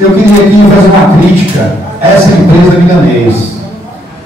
Eu queria aqui fazer uma crítica a essa empresa milanês.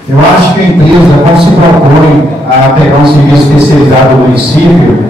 Eu acho que a empresa, quando se propõe a pegar um serviço especializado do município,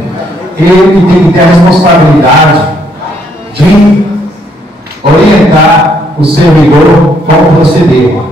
ele tem que ter a responsabilidade de orientar o servidor como proceder.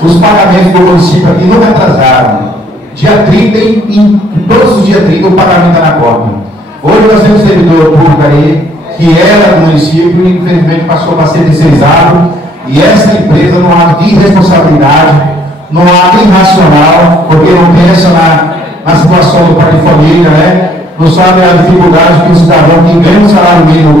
Os pagamentos do município aqui nunca atrasaram. Dia 30, em, todos os dias 30, o pagamento está na conta. Hoje nós temos servidor público aí, que era do município e infelizmente passou a ser terceirizado. E essa empresa, não há de irresponsabilidade, não há de irracional, porque não pensa na, na situação do pai de família, né? não sabe a dificuldade que o cidadão que ganha um salário mínimo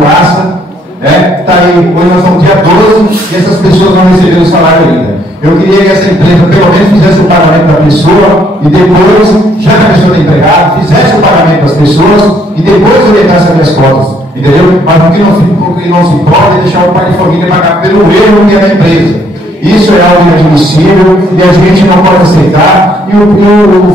passa. Né? Tá aí, hoje nós estamos dia 12 e essas pessoas não receberam o salário ainda. Eu queria que essa empresa pelo menos fizesse o pagamento da pessoa e depois, já que a pessoa está empregada, fizesse o pagamento das pessoas e depois orientasse as minhas. Entendeu? Mas o que não, o que não se pode é deixar o pai de família pagar pelo erro que é da empresa. Isso é algo inadmissível e a gente não pode aceitar e o, o, o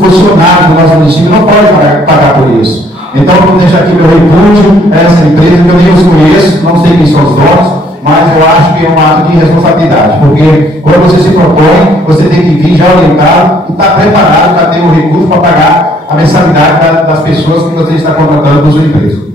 funcionário do nosso município não pode pagar, pagar por isso. Então, vou deixar aqui meu repúdio a essa empresa, que eu nem os conheço, não sei quem são os donos, mas eu acho que é um ato de responsabilidade, porque quando você se propõe, você tem que vir já orientado e estar tá preparado para ter o recurso para pagar a mensalidade das pessoas que você está contratando para sua empresa.